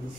你的。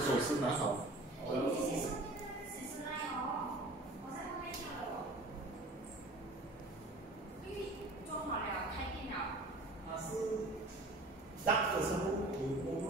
手势拿好。打的。时候，我我我我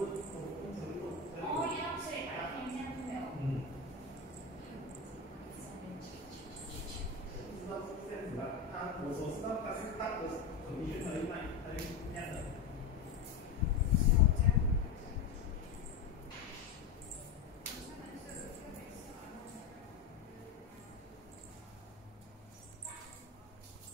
知道这样子吧？